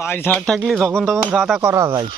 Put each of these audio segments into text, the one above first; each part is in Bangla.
পাঁচ ধার থাকলে যখন তখন যা তা করা যায়।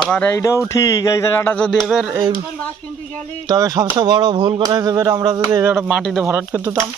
আবার এইটাও ঠিক, এই জায়গাটা যদি এবার এই তবে সবচেয়ে বড় ভুল করা হয়েছে, এবার আমরা যদি এই জায়গাটা মাটিতে ভরাট করে দিতাম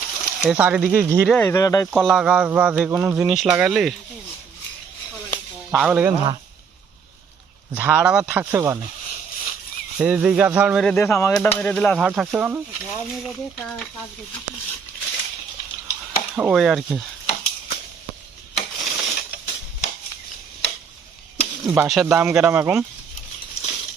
এই চারিদিকে ঘিরে এই জায়গাটায় কলা গাছ বা যে কোনো জিনিস লাগালে, পাগল এখানে ঝাড় আবার থাকছে কনে? এই দুই গাছ ঝাড় মেরে দিয়েছে, আমাকে এটা মেরে দিলে ঝাড় থাকছে কনে? ওই আর কি। বাঁশের দাম কেরাম এখন?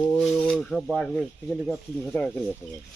ওই ওই সব বাস বেচতে গেলে তিনশো টাকা করে বেচা যাবে।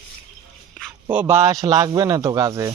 ও বাঁশ লাগবে না তো কাজে।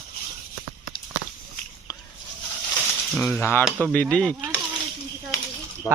ঝাড় তো বিধি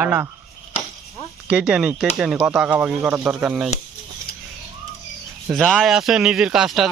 আর না কেটে নি কেটে নি কত আঁকাবাকি করার দরকার নেই। যাই আছে নিজের কাজটা।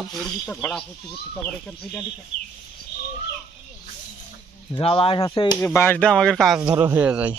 যা বাঁশ আছে বাঁশ দিয়ে আমাদের কাজ ধরো হয়ে যায়।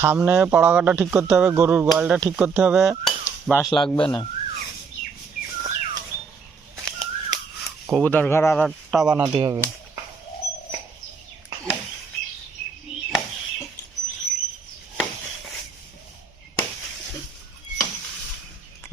সামনে পড়াকাটা ঠিক করতে হবে, গরুর গোয়ালটা ঠিক করতে হবে, বাঁশ লাগবে না। কবুতর ঘর আর একটা বানাতে হবে।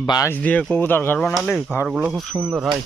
বাঁশ দিয়ে কবুতর ঘর বানালে ঘরগুলো খুব সুন্দর হয়।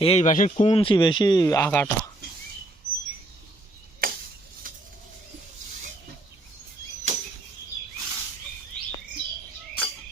এই বাসের কোন সি বেশি আঁকাটা?